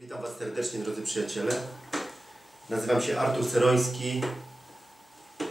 Witam Was serdecznie, drodzy przyjaciele. Nazywam się Artur Seroński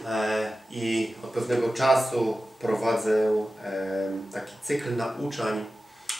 e, i od pewnego czasu prowadzę e, taki cykl nauczań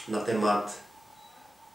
na temat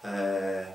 e,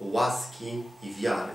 łaski i wiary.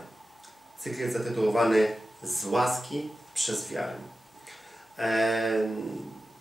Cykl jest zatytułowany Z łaski przez wiarę.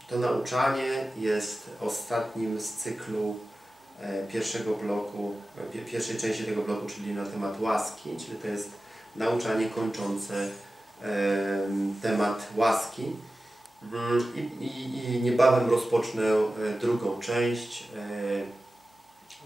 To nauczanie jest ostatnim z cyklu pierwszego bloku, e, pi- pierwszej części tego bloku, czyli na temat łaski, czyli to jest nauczanie kończące e, temat łaski. Mm, I, i, I niebawem rozpocznę e, drugą część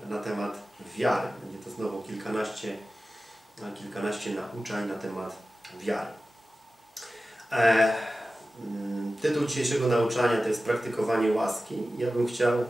e, na temat wiary. Będzie to znowu kilkanaście, e, kilkanaście nauczań na temat wiary. E, mm, tytuł dzisiejszego nauczania to jest praktykowanie łaski. Ja bym chciał,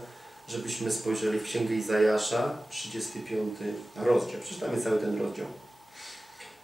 żebyśmy spojrzeli w Księgę Izajasza, 35 rozdział. Przeczytamy cały ten rozdział.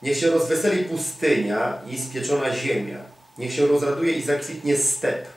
Niech się rozweseli pustynia i spieczona ziemia. Niech się rozraduje i zakwitnie step.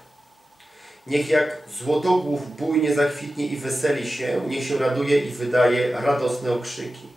Niech jak złotogłów bujnie zakwitnie i weseli się, niech się raduje i wydaje radosne okrzyki.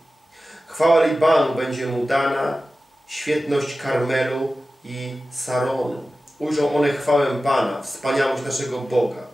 Chwała Libanu będzie mu dana, świetność Karmelu i Saronu. Ujrzą one chwałę Pana, wspaniałość naszego Boga.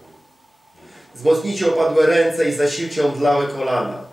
Wzmocnijcie opadłe ręce i zasilcie omdlałe kolana.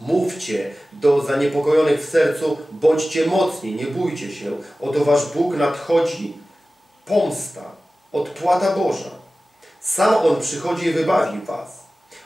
Mówcie do zaniepokojonych w sercu, bądźcie mocni, nie bójcie się. Oto wasz Bóg nadchodzi, pomsta, odpłata Boża. Sam On przychodzi i wybawi was.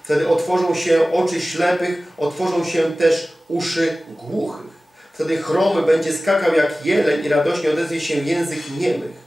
Wtedy otworzą się oczy ślepych, otworzą się też uszy głuchych. Wtedy chromy będzie skakał jak jeleń i radośnie odezwie się język niemych.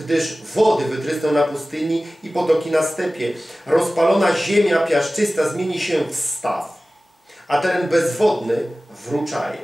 Gdyż wody wytrysną na pustyni i potoki na stepie. Rozpalona ziemia piaszczysta zmieni się w staw a teren bezwodny w ruczaje.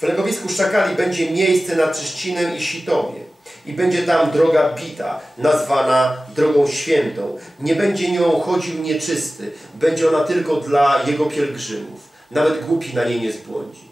W legowisku szakali będzie miejsce na Czyścinę i Sitowie i będzie tam droga bita, nazwana drogą świętą. Nie będzie nią chodził nieczysty, będzie ona tylko dla jego pielgrzymów. Nawet głupi na niej nie zbłądzi.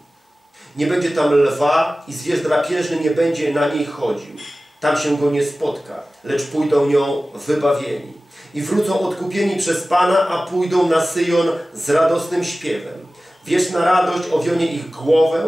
Nie będzie tam lwa i zwierz drapieżny nie będzie na niej chodził. Tam się go nie spotka, lecz pójdą nią wybawieni. I wrócą odkupieni przez Pana, a pójdą na Syjon z radosnym śpiewem. Wieczna radość owionie ich głowę,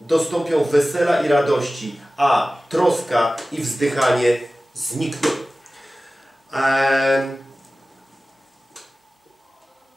dostąpią wesela i radości, a troska i wzdychanie znikną. Em,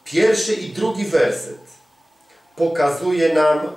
Pierwszy i drugi werset pokazuje nam e,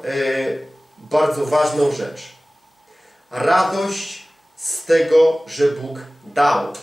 bardzo ważną rzecz. Radość z tego, że Bóg dał.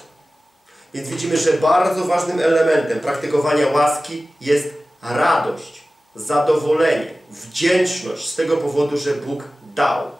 Więc widzimy, że bardzo ważnym elementem praktykowania łaski jest radość, zadowolenie, wdzięczność z tego powodu, że Bóg dał.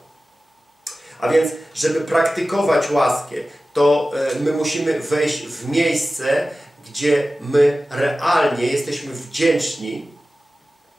A więc, żeby praktykować łaskę, to e, my musimy wejść w miejsce, gdzie my realnie jesteśmy wdzięczni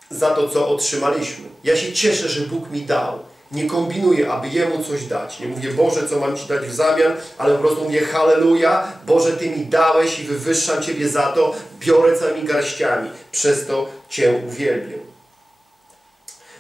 za to, co otrzymaliśmy. Ja się cieszę, że Bóg mi dał. Nie kombinuję, aby Jemu coś dać. Nie mówię, Boże, co mam Ci dać w zamian, ale po prostu mówię, halleluja, Boże, Ty mi dałeś i wywyższam Ciebie za to, biorę całymi garściami, przez to Cię uwielbię.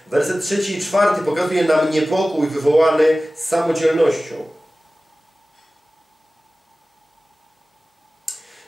Werset trzeci i czwarty pokazuje nam niepokój wywołany samodzielnością.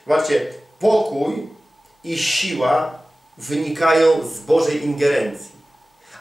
Zobaczcie, pokój i siła wynikają z Bożej ingerencji,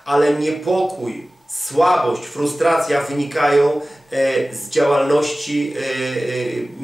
ale niepokój, słabość, frustracja wynikają e, z działalności e, e,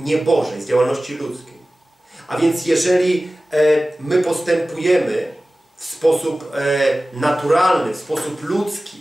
niebożej, z działalności ludzkiej. A więc jeżeli my postępujemy w sposób naturalny, w sposób ludzki,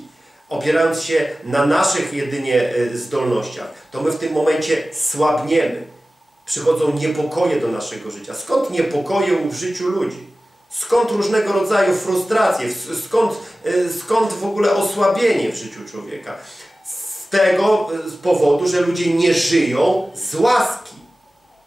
opierając się na naszych jedynie zdolnościach, to my w tym momencie słabniemy. Przychodzą niepokoje do naszego życia. Skąd niepokoje w życiu ludzi? Skąd różnego rodzaju frustracje? Skąd, e, skąd w ogóle osłabienie w życiu człowieka? Z tego e, z powodu, że ludzie nie żyją z łaski.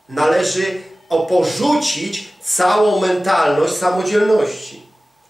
Należy porzucić całą mentalność samodzielności.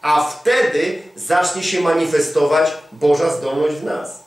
A wtedy zacznie się manifestować Boża zdolność w nas.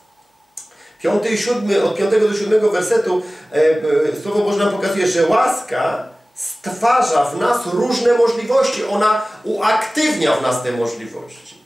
Piąty i siódmy, od piątego do siódmego wersetu e, e, Słowo Boże nam pokazuje, że łaska stwarza w nas różne możliwości. Ona uaktywnia w nas te możliwości.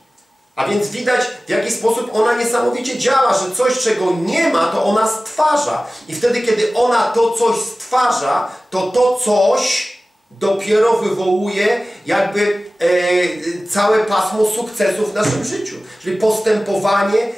A więc widać, w jaki sposób ona niesamowicie działa, że coś, czego nie ma, to ona stwarza. I wtedy, kiedy ona to coś stwarza, to to coś dopiero wywołuje jakby e, całe pasmo sukcesów w naszym życiu. Czyli postępowanie e,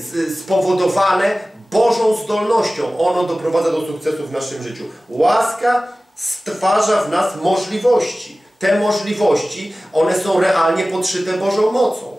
z, spowodowane Bożą zdolnością. Ono doprowadza do sukcesu w naszym życiu. Łaska stwarza w nas możliwości. Te możliwości, one są realnie podszyte Bożą mocą.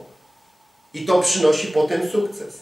I to przynosi potem sukces.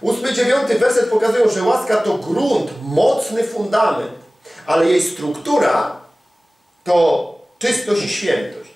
Ósmy, dziewiąty werset pokazują, że łaska to grunt, mocny fundament, ale jej struktura to czystość i świętość.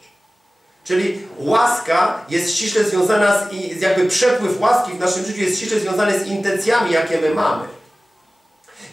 Czyli łaska jest ściśle związana z, jakby przepływ łaski w naszym życiu jest ściśle związany z intencjami, jakie my mamy.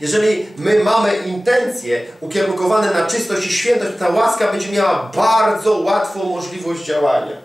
Jeżeli my mamy intencje ukierunkowane na czystość i świętość, to ta łaska będzie miała bardzo łatwą możliwość działania.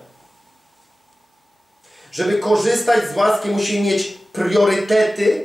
Żeby korzystać z łaski, musimy mieć priorytety,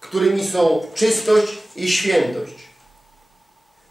którymi są czystość i świętość.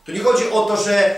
Tu nie chodzi o to, że e,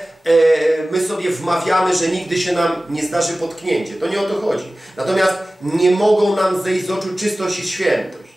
my sobie wmawiamy, że nigdy się nam nie zdarzy potknięcie. To nie o to chodzi. Natomiast nie mogą nam zejść z oczu czystość i świętość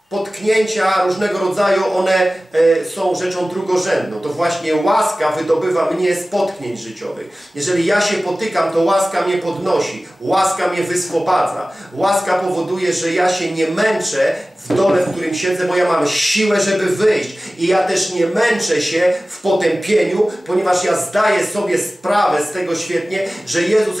potknięcia różnego rodzaju, one e, są rzeczą drugorzędną. To właśnie łaska wydobywa mnie z potknięć życiowych. Jeżeli ja się potykam, to łaska mnie podnosi, łaska mnie wyswobadza. Łaska powoduje, że ja się nie męczę w dole, w którym siedzę, bo ja mam siłę, żeby wyjść. I ja też nie męczę się w potępieniu, ponieważ ja zdaję sobie sprawę z tego świetnie, że Jezus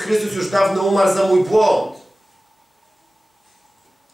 Chrystus już dawno umarł za mój błąd.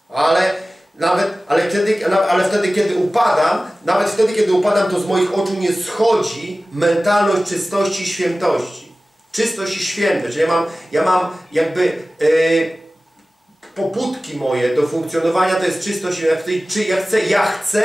Ale nawet, ale, ale wtedy, kiedy upadam, nawet wtedy, kiedy upadam, to z moich oczu nie schodzi mentalność czystości i świętości. Czystość i świętość. Ja mam, ja mam jakby yy, pobudki moje do funkcjonowania, to jest czystość i. Czy ja chcę, ja chcę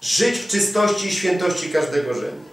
żyć w czystości i świętości każdego rzędu.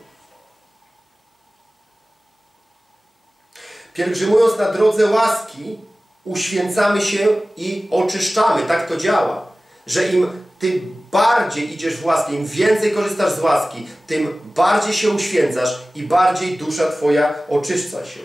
Pielgrzymując na drodze łaski, uświęcamy się i oczyszczamy. Tak to działa że im tym bardziej idziesz w łaskę, im więcej korzystasz z łaski, tym bardziej się uświęcasz i bardziej dusza Twoja oczyszcza się.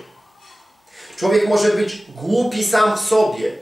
Człowiek może być głupi sam w sobie,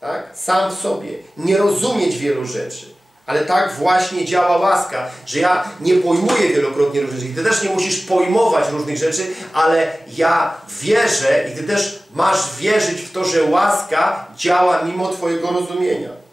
tak? sam w sobie, nie rozumieć wielu rzeczy. Ale tak właśnie działa łaska, że ja nie pojmuję wielokrotnie różnych rzeczy. Ty też nie musisz pojmować różnych rzeczy, ale ja wierzę i Ty też masz wierzyć w to, że łaska działa mimo Twojego rozumienia.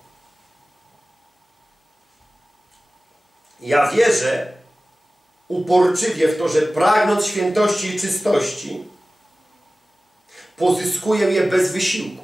Ja wierzę uporczywie w to, że pragnąc świętości i czystości, pozyskuję je bez wysiłku.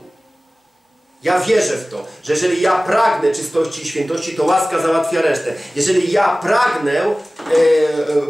Ja wierzę w to, że jeżeli ja pragnę czystości i świętości, to łaska załatwia resztę. Jeżeli ja pragnę e, e,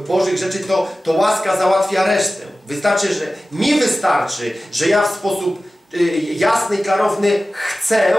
Bożych rzeczy, to, to łaska załatwia resztę. Wystarczy, że mi wystarczy, że ja w sposób e, jasny i klarowny chcę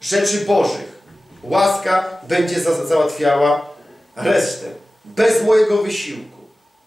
rzeczy Bożych. Łaska będzie za, załatwiała resztę. Bez mojego wysiłku.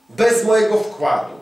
Bez mojego wkładu.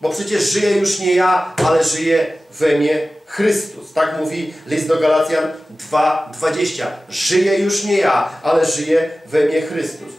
Bo przecież żyję już nie ja, ale żyje we mnie Chrystus. Tak mówi list do Galacjan 2:20. Żyję już nie ja, ale żyje we mnie Chrystus.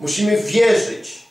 Musimy wierzyć,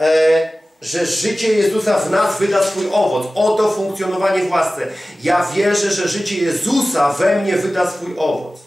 e, że życie Jezusa w nas wyda swój owoc. Oto funkcjonowanie w łasce. Ja wierzę, że życie Jezusa we mnie wyda swój owoc.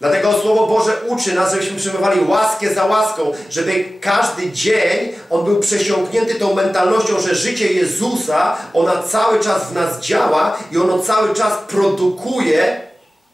Dlatego Słowo Boże uczy nas, żebyśmy przyjmowali łaskę za łaską, żeby każdy dzień on był przesiąknięty tą mentalnością, że życie Jezusa, ona cały czas w nas działa i ono cały czas produkuje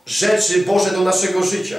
rzeczy Boże do naszego życia.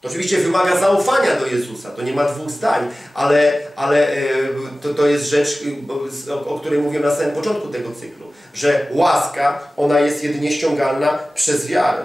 To oczywiście wymaga zaufania do Jezusa, to nie ma dwóch zdań, ale, ale e, to, to jest rzecz, o, o której mówiłem na samym początku tego cyklu, że łaska, ona jest jedynie ściągalna przez wiarę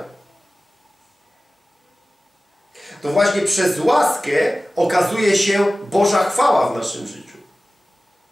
to właśnie przez łaskę okazuje się Boża chwała w naszym życiu.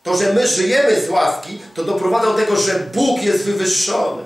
To, że my żyjemy z łaski, to doprowadza do tego, że Bóg jest wywyższony.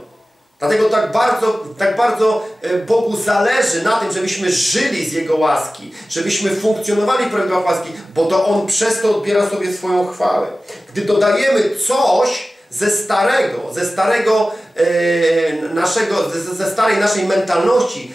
Dlatego tak bardzo, tak bardzo e, Bogu zależy na tym, żebyśmy żyli z Jego łaski, żebyśmy funkcjonowali w prawidłach łaski, bo to On przez to odbiera sobie swoją chwałę. Gdy dodajemy coś ze starego, ze starego e, naszego, ze, ze starej naszej mentalności,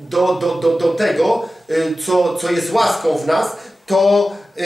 do, do, do, do tego, e, co, co jest łaską w nas, to e,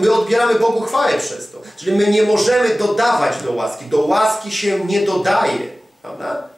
my odbieramy Bogu chwałę przez to. Czyli my nie możemy dodawać do łaski. Do łaski się nie dodaje. Prawda?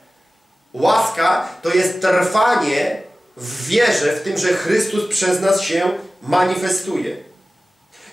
Łaska to jest trwanie w wierze w tym, że Chrystus przez nas się manifestuje.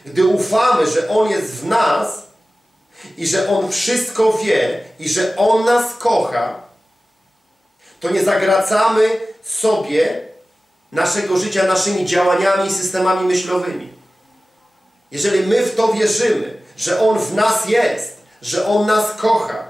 Gdy ufamy, że On jest w nas i że On wszystko wie i że On nas kocha, to nie zagracamy sobie naszego życia naszymi działaniami i systemami myślowymi. Jeżeli my w to wierzymy, że On w nas jest, że On nas kocha,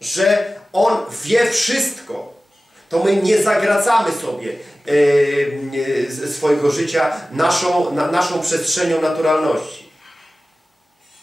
że On wie wszystko, to my nie zagracamy sobie yy, swojego życia naszą, na, naszą przestrzenią naturalności,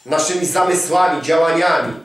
naszymi zamysłami, działaniami.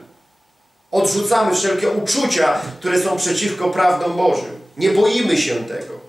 Odrzucamy wszelkie uczucia, które są przeciwko prawdom Bożym. Nie boimy się tego.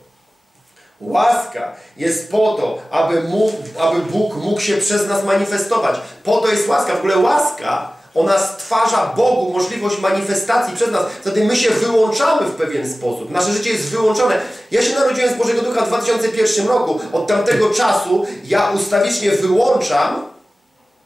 Łaska jest po to, aby, mógł, aby Bóg mógł się przez nas manifestować. Po to jest łaska. W ogóle łaska, ona stwarza Bogu możliwość manifestacji przez nas. Wtedy my się wyłączamy w pewien sposób. Nasze życie jest wyłączone. Ja się narodziłem z Bożego Ducha w 2001 roku. Od tamtego czasu ja ustawicznie wyłączam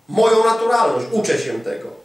moją naturalność. Uczę się tego.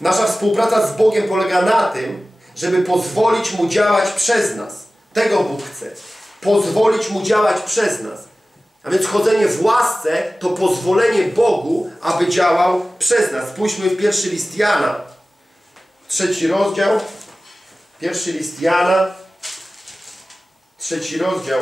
Nasza współpraca z Bogiem polega na tym, żeby pozwolić Mu działać przez nas. Tego Bóg chce pozwolić Mu działać przez nas. A więc chodzenie w łasce to pozwolenie Bogu, aby działał przez nas. Spójrzmy w pierwszy list Jana, trzeci rozdział. Pierwszy list Jana, trzeci rozdział.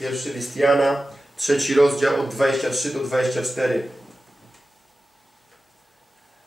Pierwszy list Jana, trzeci rozdział od 23 do 24.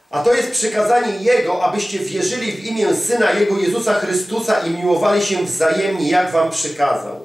A to jest przykazanie Jego, abyście wierzyli w imię Syna Jego Jezusa Chrystusa i miłowali się wzajemnie, jak Wam przykazał.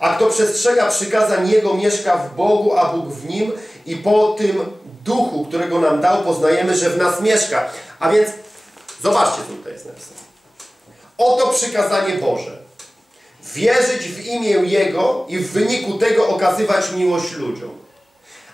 A kto przestrzega przykazań Jego, mieszka w Bogu, a Bóg w Nim i po tym Duchu, którego nam dał, poznajemy, że w nas mieszka. A więc zobaczcie, co tutaj jest napisane. Oto przykazanie Boże. Wierzyć w imię Jego i w wyniku tego okazywać miłość ludziom.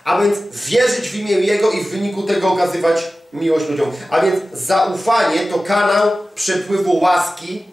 A więc wierzyć w imię Jego i w wyniku tego okazywać miłość ludziom. A więc zaufanie to kanał przepływu łaski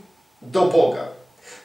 do Boga.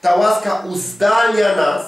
Ta łaska uzdalnia nas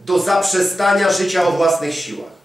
do zaprzestania życia o własnych siłach.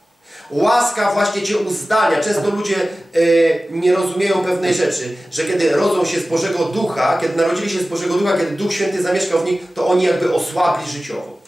Łaska właśnie Cię uzdalnia. Często ludzie y, nie rozumieją pewnej rzeczy, że kiedy rodzą się z Bożego Ducha, kiedy narodzili się z Bożego Ducha, kiedy Duch Święty zamieszkał w nich, to oni jakby osłabli życiowo.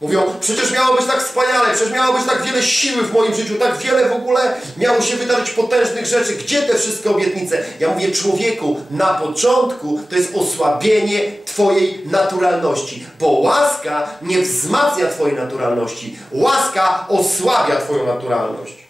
Mówią, przecież miało być tak wspaniale, przecież miało być tak wiele siły w moim życiu, tak wiele w ogóle miało się wydarzyć potężnych rzeczy. Gdzie te wszystkie obietnice? Ja mówię, człowieku, na początku to jest osłabienie Twojej naturalności, bo łaska nie wzmacnia Twojej naturalności. Łaska osłabia Twoją naturalność.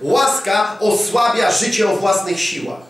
Łaska osłabia życie o własnych siłach.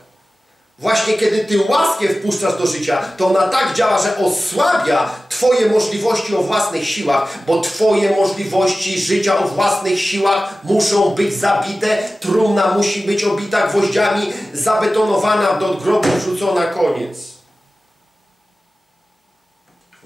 Właśnie kiedy Ty łaskę wpuszczasz do życia, to ona tak działa, że osłabia Twoje możliwości o własnych siłach, bo Twoje możliwości życia o własnych siłach muszą być zabite, trumna musi być obita gwoździami, zabetonowana, do grobu wrzucona, koniec.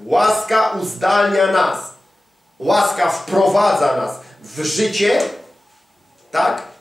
Łaska uzdalnia nas. Łaska wprowadza nas w życie, tak?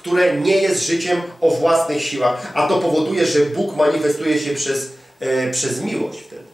Które nie jest życiem o własnych siłach, a to powoduje, że Bóg manifestuje się przez, e, przez miłość wtedy.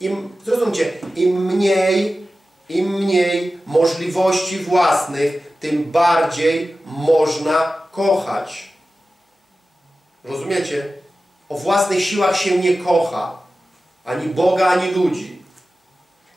Im, zrozumcie, im mniej, im mniej możliwości własnych, tym bardziej można kochać. Rozumiecie? O własnych siłach się nie kocha. Ani Boga, ani ludzi.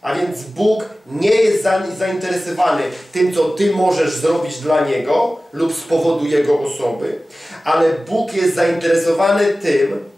A więc Bóg nie jest zainteresowany tym, co Ty możesz zrobić dla Niego lub z powodu Jego osoby, ale Bóg jest zainteresowany tym,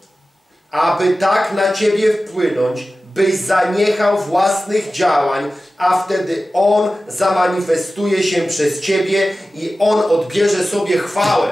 aby tak na Ciebie wpłynąć, byś zaniechał własnych działań, a wtedy On zamanifestuje się przez Ciebie i On odbierze sobie chwałę.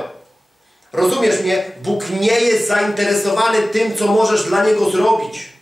Rozumiesz mnie? Bóg nie jest zainteresowany tym, co możesz dla Niego zrobić.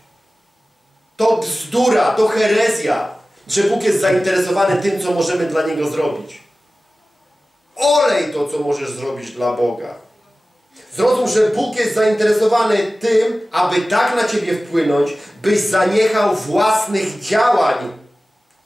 To bzdura, to herezja, że Bóg jest zainteresowany tym, co możemy dla Niego zrobić. Olej to, co możesz zrobić dla Boga. Zrozum, że Bóg jest zainteresowany tym, aby tak na Ciebie wpłynąć, byś zaniechał własnych działań.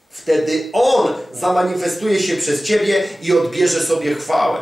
Wtedy On zamanifestuje się przez Ciebie i odbierze sobie chwałę.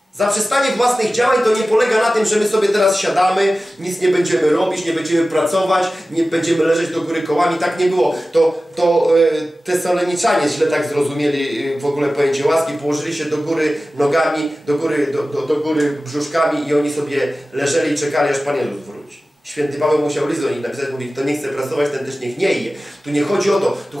Zaprzestanie własnych działań to nie polega na tym, że my sobie teraz siadamy, nic nie będziemy robić, nie będziemy pracować, nie będziemy leżeć do góry kołami. Tak nie było. To, to e, tesaloniczanie źle tak zrozumieli e, w ogóle pojęcie łaski. Położyli się do góry nogami, do góry, do, do, do góry brzuszkami i oni sobie leżeli i czekali, aż Pan Jezus wróci. Święty Paweł musiał list do nich napisać, mówi, kto nie chce pracować, ten też niech nie je. Tu nie chodzi o to, tu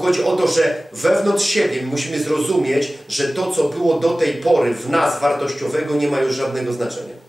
chodzi o to, że wewnątrz siebie musimy zrozumieć, że to, co było do tej pory w nas wartościowego, nie ma już żadnego znaczenia.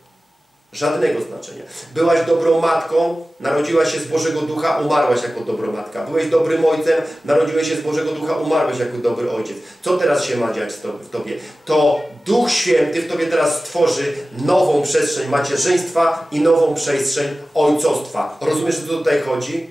Żadnego znaczenia. Byłaś dobrą matką, narodziłaś się z Bożego Ducha, umarłaś jako dobromatka. Byłeś dobrym ojcem, narodziłeś się z Bożego Ducha, umarłeś jako dobry ojciec. Co teraz się ma dziać w Tobie? To Duch Święty w Tobie teraz stworzy nową przestrzeń macierzyństwa i nową przestrzeń ojcostwa. Rozumiesz, co tutaj chodzi?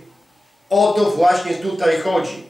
O to właśnie tutaj chodzi.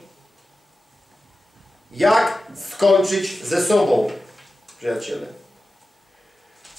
Jak skończyć ze sobą, przyjaciele?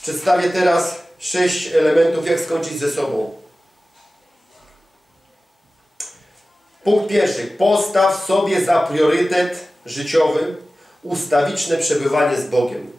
Przedstawię teraz sześć elementów, jak skończyć ze sobą. Punkt pierwszy. Postaw sobie za priorytet życiowy ustawiczne przebywanie z Bogiem.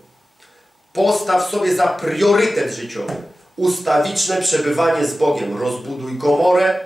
Postaw sobie za priorytet życiowy ustawiczne przebywanie z Bogiem. Rozbuduj komorę,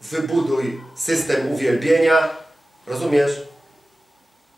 wybuduj system uwielbienia. Rozumiesz?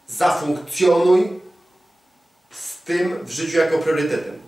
Zafunkcjonuj z tym w życiu jako priorytetem.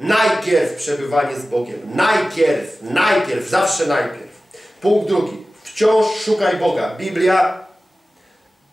Najpierw przebywanie z Bogiem. Najpierw, najpierw, zawsze najpierw. Punkt drugi. Wciąż szukaj Boga. Biblia,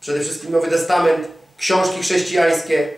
przede wszystkim Nowy Testament, książki chrześcijańskie,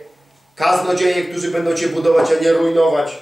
kaznodzieje, którzy będą Cię budować, a nie rujnować.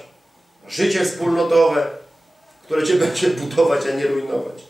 Życie wspólnotowe, które Cię będzie budować, a nie rujnować.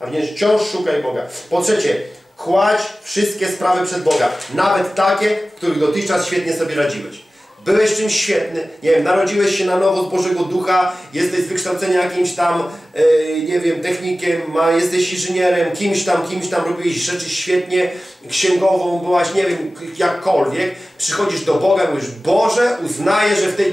A więc wciąż szukaj Boga. Po trzecie, kładź wszystkie sprawy przed Boga. Nawet takie, w których dotychczas świetnie sobie radziłeś. Byłeś czymś świetny, nie wiem, narodziłeś się na nowo z Bożego Ducha, jesteś z wykształcenia jakimś tam, yy, nie wiem, technikiem, ma, jesteś inżynierem, kimś tam, kimś tam, robiłeś rzeczy świetnie, księgową byłaś, nie wiem, jakkolwiek, przychodzisz do Boga, mówisz, Boże, uznaję, że w tej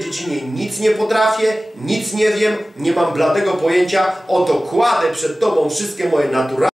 dziedzinie nic nie potrafię, nic nie wiem, nie mam bladego pojęcia, oto kładę przed Tobą wszystkie moje naturalne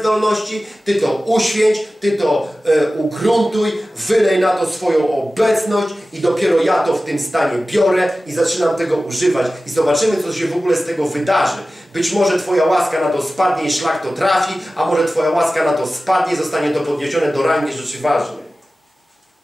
zdolności, Ty to uświęć, Ty to e, ugruntuj, wylej na to swoją obecność i dopiero ja to w tym stanie biorę i zaczynam tego używać i zobaczymy, co się w ogóle z tego wydarzy. Być może Twoja łaska na to spadnie i szlak to trafi, a może Twoja łaska na to spadnie zostanie to podniesione do rangi rzeczy ważnej.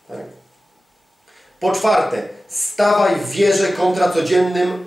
Tak? Po czwarte, stawaj w wierze kontra codziennym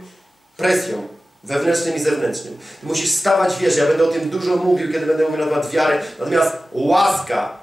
presją wewnętrznym i zewnętrznym. musisz stawać wierze. Ja będę o tym dużo mówił, kiedy będę mówił na temat wiary. Natomiast łaska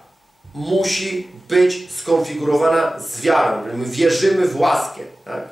musi być skonfigurowana z wiarą. My wierzymy w łaskę. Tak?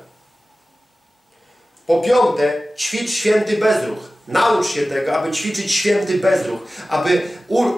Po piąte, ćwicz święty bezruch. Naucz się tego, aby ćwiczyć święty bezruch. Aby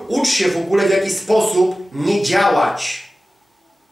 ucz się w ogóle w jakiś sposób nie działać.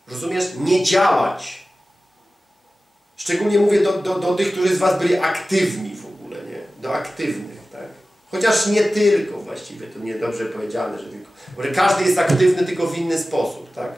Rozumiesz? Nie działać. Szczególnie mówię do, do, do tych, którzy z Was byli aktywni do aktywnych, tak? Chociaż nie tylko właściwie, to niedobrze powiedziane, że tylko, że każdy jest aktywny tylko w inny sposób, tak?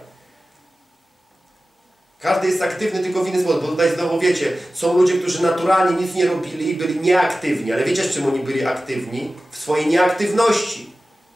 Każdy jest aktywny tylko w inny sposób, bo tutaj znowu wiecie, są ludzie, którzy naturalnie nic nie robili i byli nieaktywni, ale wiecie z czym oni byli aktywni? W swojej nieaktywności.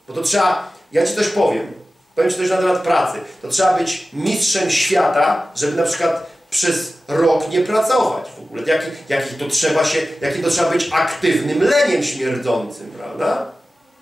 Bo to trzeba, ja Ci coś powiem, powiem Ci coś na temat pracy, to trzeba być mistrzem świata, żeby na przykład przez rok nie pracować w ogóle. Jaki, jaki, to trzeba się, to trzeba być aktywnym leniem śmierdzącym, prawda?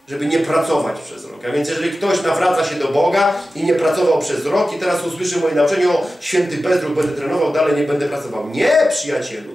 Żeby nie pracować przez rok. A więc jeżeli ktoś nawraca się do Boga i nie pracował przez rok i teraz usłyszy moje nauczenie o święty bezruch, będę trenował, dalej nie będę pracował. Nie, przyjacielu.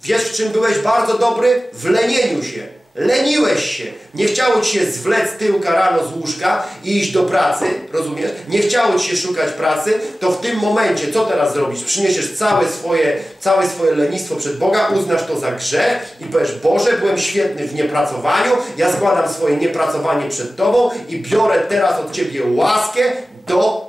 Wiesz w czym byłeś bardzo dobry? W lenieniu się. Leniłeś się. Nie chciało Ci się zwlec tyłka rano z łóżka i iść do pracy, rozumiesz? Nie chciało Ci się szukać pracy, to w tym momencie co teraz zrobisz? Przyniesiesz całe swoje, całe swoje lenistwo przed Boga, uznasz to za grzech i powiesz, Boże, byłem świetny w niepracowaniu, ja składam swoje niepracowanie przed Tobą i biorę teraz od Ciebie łaskę do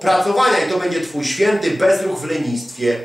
pracowania i to będzie Twój święty bezruch w lenistwie.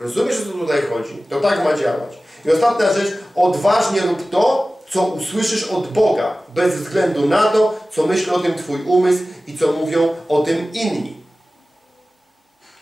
Rozumiesz, o co tutaj chodzi? To tak ma działać. I ostatnia rzecz, odważnie rób to, co usłyszysz od Boga, bez względu na to, co myśli o tym Twój umysł i co mówią o tym inni.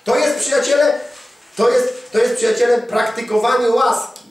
To jest, przyjaciele, to jest, to jest, przyjaciele, praktykowanie łaski.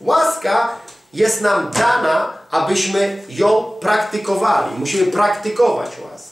Łaska jest nam dana, abyśmy ją praktykowali. Musimy praktykować łaskę.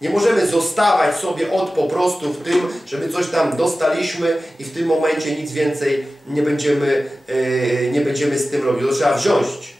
Nie możemy zostawać sobie od po prostu w tym, żeby coś tam dostaliśmy i w tym momencie nic więcej nie będziemy, yy, nie będziemy z tym robić. To trzeba wziąć.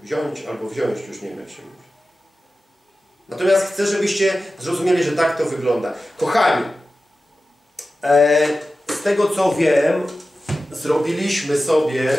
Wziąć albo wziąć, już nie wiem jak się mówi. Natomiast chcę, żebyście zrozumieli, że tak to wygląda. Kochani, e, z tego co wiem, zrobiliśmy sobie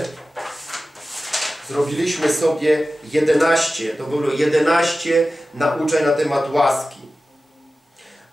zrobiliśmy sobie 11, to było 11 nauczeń na temat łaski.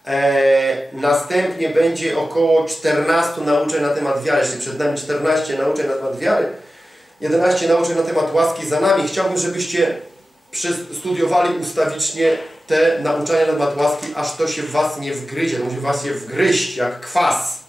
E, następnie będzie około 14 nauczeń na temat wiary, czyli przed nami 14 nauczeń na temat wiary, 11 nauczeń na temat łaski za nami. Chciałbym, żebyście studiowali ustawicznie te nauczania na temat łaski, aż to się w Was nie wgryzie. Musi Was się wgryźć jak kwas.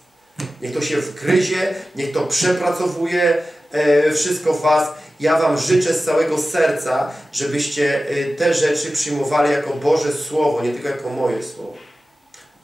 Niech to się wgryzie, niech to przepracowuje e, wszystko w Was. Ja Wam życzę z całego serca, żebyście e, te rzeczy przyjmowali jako Boże Słowo, nie tylko jako moje Słowo.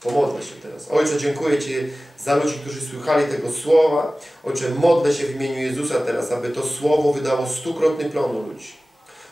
Pomodlę się teraz. Ojcze, dziękuję Ci za ludzi, którzy słuchali tego słowa. Ojcze, modlę się w imieniu Jezusa teraz, aby to słowo wydało stukrotny plon u ludzi.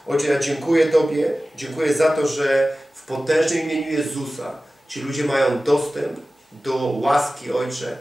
Ojcze, ja dziękuję Tobie, dziękuję za to, że w potężnym imieniu Jezusa ci ludzie mają dostęp do łaski, Ojcze,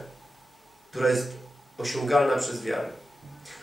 która jest osiągalna przez wiarę.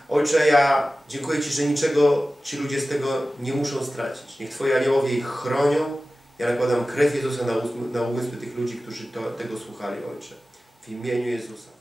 Ojcze, ja dziękuję Ci, że niczego ci ludzie z tego nie muszą stracić. Niech Twoje aniołowie ich chronią. Ja nakładam krew Jezusa na, na umysły tych ludzi, którzy to, tego słuchali, Ojcze. W imieniu Jezusa.